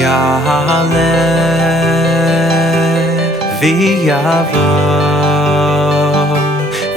יעלה ויבוא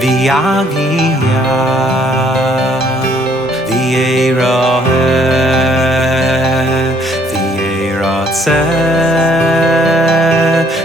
ויגיע ויראה וירצה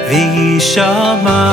וישמע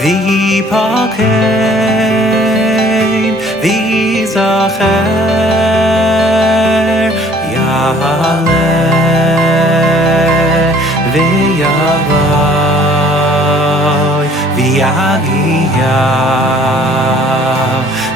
ויפקד ויזכר יעלה ויבוא ויגיע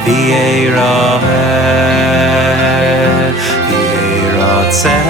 ויראה וירצה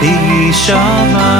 וישמע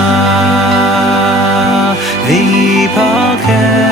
ויפקד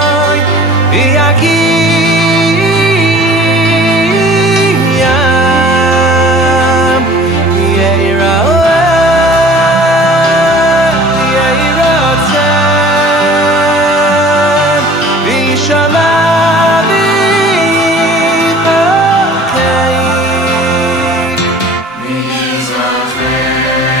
Cosmic.